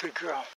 Good girl.